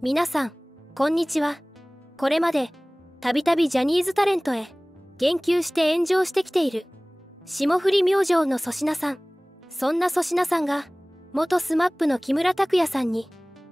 皆さんこんにちは。これまでたびたびジャニーズタレントへ言及して炎上してきている霜降り明星の粗品さん。そんな粗品さんが元 SMAP の木村拓哉さんに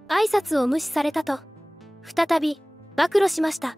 挨拶を無視されたと再び暴露しました。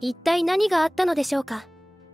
一体何があったのでしょうか。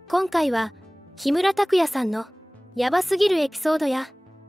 今回は木村拓哉さんのヤバすぎるエピソードや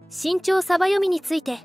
身長サバ読みについて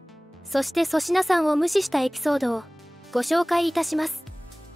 そして粗品さんを無視したエピソードをご紹介いたします。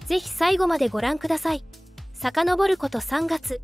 ぜひ最後までご覧ください。遡ること3月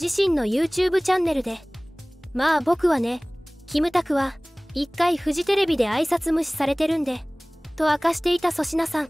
自身の YouTube チャンネルで。まあ僕はねキムタクは一回フジテレビで挨拶無視されてるんでと明かしていた粗品さん。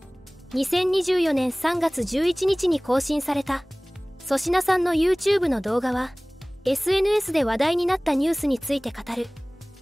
2024年3月11日に更新された。粗品さんの YouTube の動画は SNS で話題になったニュースについて語る。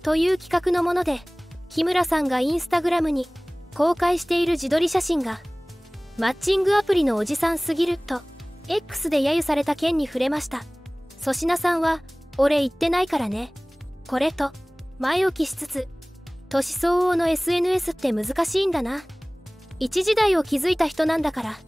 という企画のもので木村さんがインスタグラムに公開している自撮り写真がマッチングアプリのおじさんすぎると X で揶揄された件に触れました。粗品さんは俺言ってないからね。これと前置きしつつ年相応の SNS って難しいんだな。一時代を築いた人なんだから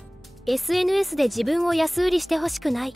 SNS で自分を安売りしてほしくない。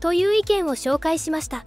という意見を紹介しました。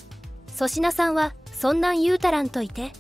粗品さんはそんなん言うたらんといて。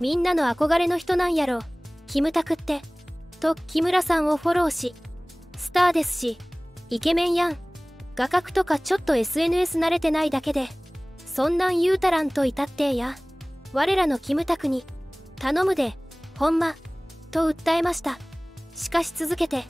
みんなの憧れの人なんやろ。キムタクって。と木村さんをフォローしスターですしイケメンやん。画角とかちょっと SNS 慣れてないだけでそんなん言うたらんといたってや。我らのキムタクに頼むでほんまと訴えました。しかし続けて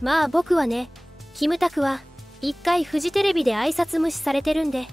まあ僕はねキムタクは一回フジテレビで挨拶無視されてるんで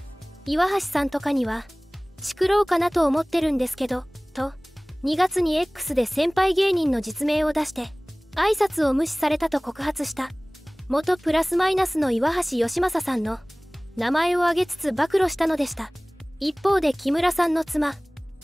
岩橋さんとかにはチクろうかなと思ってるんですけどと2月に X で先輩芸人の実名を出して挨拶を無視されたと告発した。元プラスマイナスの岩橋義正さんの名前を挙げつつ暴露したのでした。一方で木村さんの妻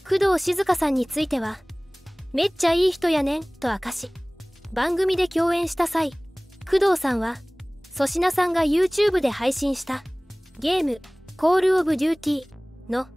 工藤静香さんについてはめっちゃいい人やねんと明かし番組で共演した際工藤さんは粗品さんが YouTube で配信したゲーム「コール・オブ・デューティー」の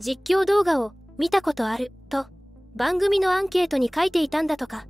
実況動画を見たことあると番組のアンケートに書いていたんだとか。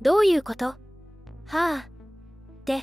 どういうこと？はあ。で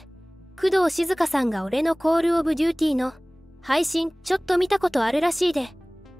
工藤静香さんが俺のコール・オブ・デューティーの配信ちょっと見たことあるらしいで。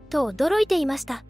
と驚いていました。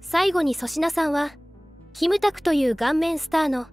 最後に粗品さんはキムタクという顔面スターの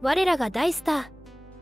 我らが大スター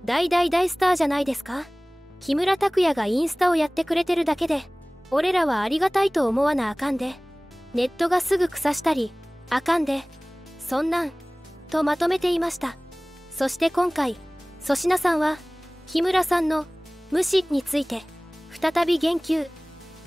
大大大スターじゃないですか？木村拓哉がインスタをやってくれてるだけで俺らはありがたいと思わなあかんで。ネットがすぐ腐したりあかんで。そんなんとまとめていました。そして今回粗品さんは木村さんの無視について再び言及。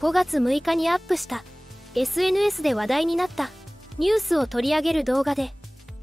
5月6日にアップした SNS で話題になったニュースを取り上げる動画で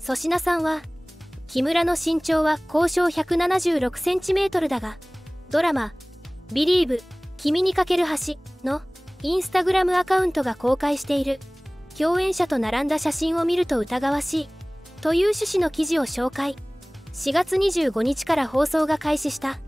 粗品さんは木村の身長は交渉 176cm だがドラマ「ビリーブ君にかける橋」のインスタグラムアカウントが公開している。共演者と並んだ写真を見ると疑わしいという趣旨の記事を紹介。4月25日から放送が開始した。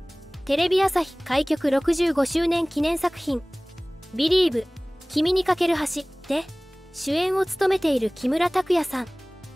テレビ朝日開局65周年記念作品「ビリーブ君にかける橋」で主演を務めている木村拓哉さん。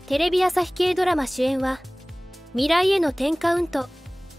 テレビ朝日系ドラマ主演は未来への10カウント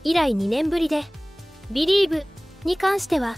以来2年ぶりで「ビリーブに関しては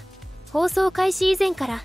放送開始以前から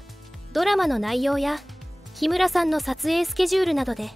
ドラマの内容や木村さんの撮影スケジュールなどで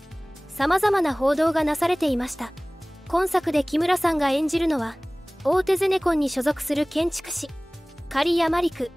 様々な報道がなされていました。今作で木村さんが演じるのは大手ゼネコンに所属する建築士狩山陸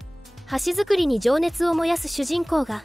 橋作りに情熱を燃やす主人公が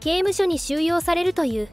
刑務所に収容されるという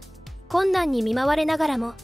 困難に見舞われながらも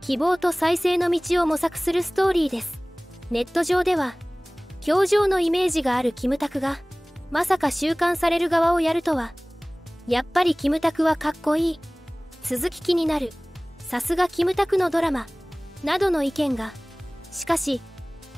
希望と再生の道を模索するストーリーです。ネット上では表情のイメージがあるキムタクがまさか収監される側をやるとはやっぱりキムタクはかっこいい。続き気になる。さすがキムタクのドラマ。などの意見が。しかし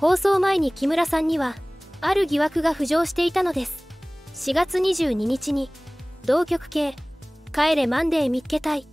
放送前に木村さんにはある疑惑が浮上していたのです。4月22日に同局系「帰れマンデー見っけたい」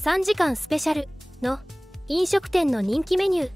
3時間スペシャルの飲食店の人気メニュー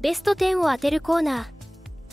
ベスト10を当てるコーナ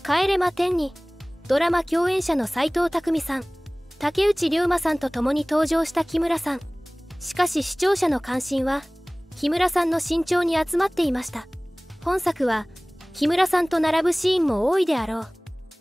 ー「帰れま10」にドラマ共演者の斎藤工さん竹内涼真さんと共に登場した木村さん。しかし視聴者の関心は木村さんの身長に集まっていました。本作は木村さんと並ぶシーンも多いであろう。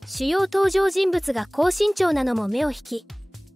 主要登場人物が高身長なのも目を引き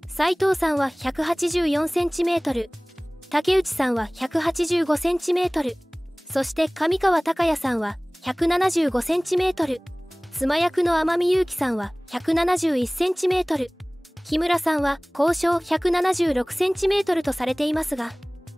斉藤さんは 184cm 竹内さんは 185cm そして上川隆也さんは 175cm 妻役の天海祐希さんは 171cm 木村さんは交渉 176cm とされていますが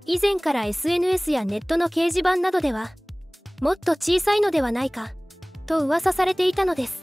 以前から SNS やネットの掲示板などではもっと小さいのではないかと噂されていたのです。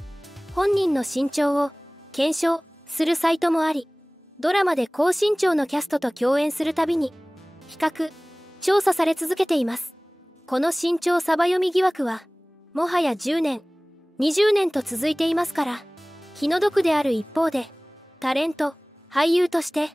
本人の身長を検証するサイトもありドラマで高身長のキャストと共演するたびに比較調査され続けています。この身長サバ読み疑惑はもはや10年20年と続いていますから気の毒である一方でタレント俳優として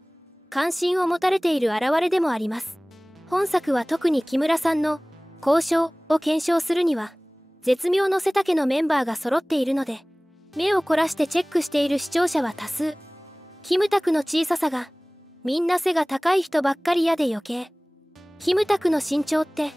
関心を持たれている表れでもあります。本作は特に木村さんの交渉を検証するには絶妙の背丈のメンバーが揃っているので目を凝らしてチェックしている視聴者は多数。キムタクの小ささがみんな背が高い人ばっかりやで余計。キムタクの身長って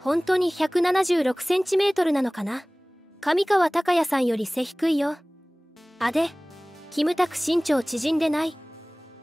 本当に 176cm なのかな？上川隆也さんより背低いよ。あでキムタク身長縮んでない。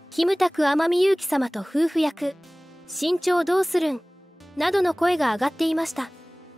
キムタク天海祐希様と夫婦役。身長どうするん？などの声が上がっていました。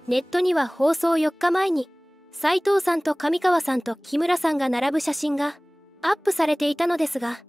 ネットには放送4日前に斉藤さんと上川さんと木村さんが並ぶ写真がアップされていたのですが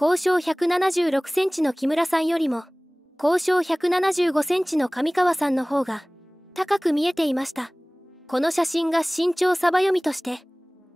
交渉176センチの木村さんよりも交渉175センチの上川さんの方が高く見えていました。この写真が身長サバ読みとして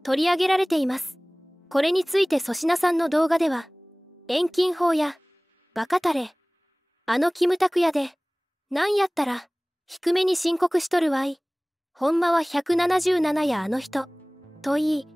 取り上げられています。これについて粗品さんの動画では遠近法やバカタレあのキムタクやでなんやったら低めに申告しとるわい。ほんまは177やあの人。といい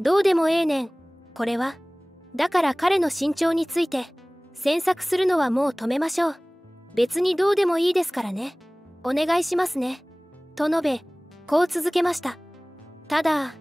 どうでもええねんこれは。だから彼の身長について詮索するのはもう止めましょう。別にどうでもいいですからね。お願いしますね。と述べこう続けました。ただ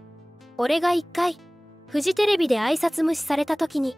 俺が一回フジテレビで挨拶無視された時に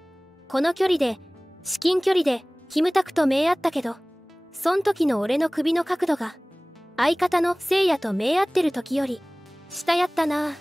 この距離で至近距離でキムタクと目合ったけどそん時の俺の首の角度が相方のせいやと目合ってる時より下やったな。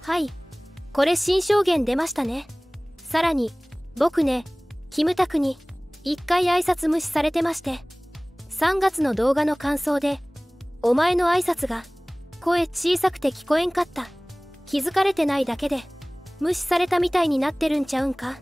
はい。これ新証言出ましたね。さらに僕ねキムタクに一回挨拶無視されてまして3月の動画の感想でお前の挨拶が声小さくて聞こえんかった。気づかれてないだけで無視されたみたいになってるんちゃうんか？っ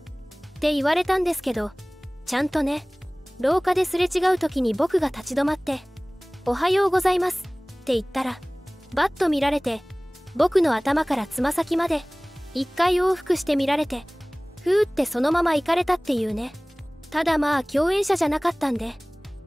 て言われたんですけどちゃんとね廊下ですれ違う時に僕が立ち止まって「おはようございます」って言ったらバッと見られて僕の頭からつま先まで一回往復して見られてふーってそのまま行かれたっていうね。ただまあ共演者じゃなかったんで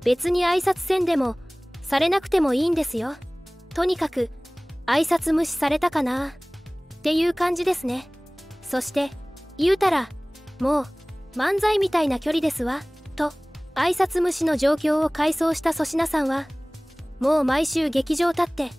別に挨拶せんでもされなくてもいいんですよ。とにかく挨拶無視されたかな。っていう感じですね。そして言うたらもう漫才みたいな距離ですわ。挨拶無視の状況を回想した粗品さんはもう毎週劇場立って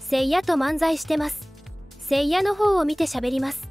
せいやと漫才してます。せいやの方を見て喋ります。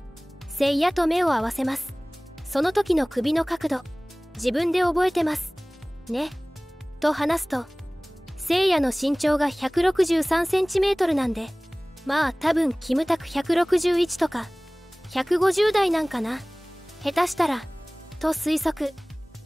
せいやと目を合わせます。その時の首の角度自分で覚えてます。ね。と話すとせいやの身長が 163cm なんでまあ多分キムタク161とか150代なんかな。下手したらと推測。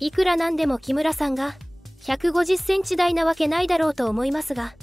いくらなんでも木村さんが150センチ台なわけないだろうと思いますが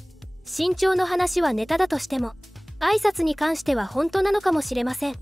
身長の話はネタだとしても挨拶に関しては本当なのかもしれません。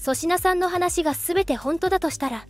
粗品さんの話が全て本当だとしたら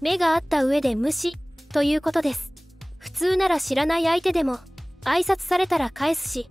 目があった上で無視ということです。普通なら知らない相手でも挨拶されたら返すし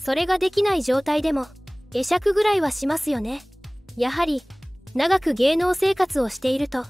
それができない状態でも会釈ぐらいはしますよね。やはり長く芸能生活をしていると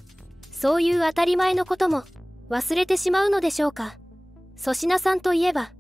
そういう当たり前のことも忘れてしまうのでしょうか。粗品さんといえば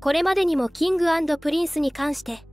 これまでにもキングプリンスに関して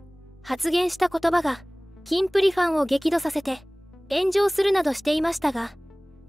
発言した言葉がキンプリファンを激怒させて炎上するなどしていましたが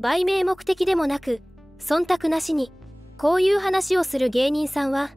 売名目的でもなく忖度なしにこういう話をする芸人さんは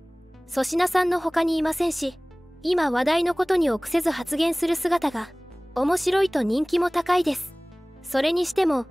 粗品さんの他にいませんし今話題のことに臆せず発言する姿が面白いと人気も高いです。それにしても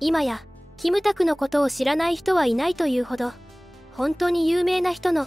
今やキムタクのことを知らない人はいないというほど本当に有名な人の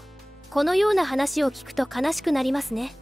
このような話を聞くと悲しくなりますね。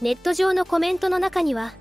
ネット上のコメントの中には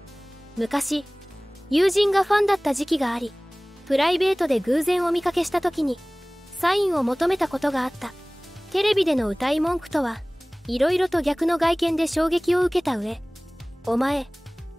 昔友人がファンだった時期がありプライベートで偶然お見かけした時にサインを求めたことがあった。テレビでの歌い文句とはいろいろと逆の外見で衝撃を受けた上お前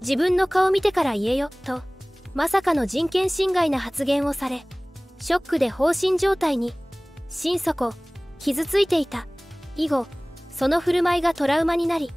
自分の顔見てから言えよとまさかの人権侵害な発言をされショックで放心状態に。心底傷ついていた。以後その振る舞いがトラウマになり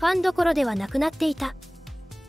ファンどころではなくなっていた。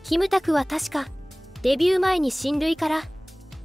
キムタクは確かデビュー前に親類から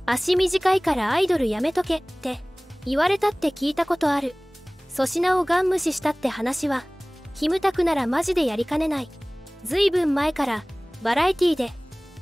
足短いからアイドルやめとけって言われたって聞いたことある。粗品をガン無視したって話はキムタクならマジでやりかねない。ずいぶん前からバラエティで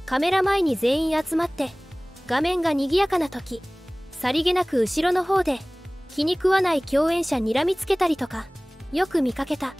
カメラ前に全員集まって画面が賑やかな時。さりげなく後ろの方で気に食わない共演者にらみつけたりとかよく見かけた。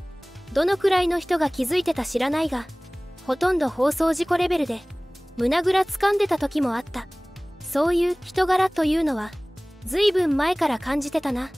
どのくらいの人が気づいてた知らないがほとんど放送事故レベルで胸ぐら掴んでた時もあった。そういう人柄というのはずいぶん前から感じてたな。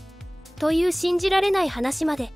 という信じられない話まで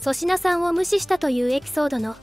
粗品さんを無視したというエピソードの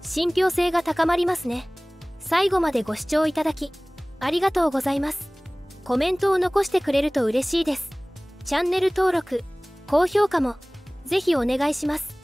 信憑性が高まりますね。最後までご視聴いただきありがとうございます。コメントを残してくれると嬉しいですチャンネル登録高評価もぜひお願いします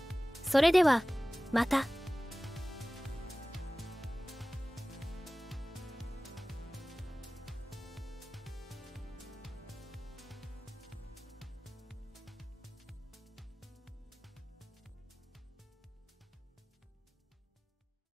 それではまた。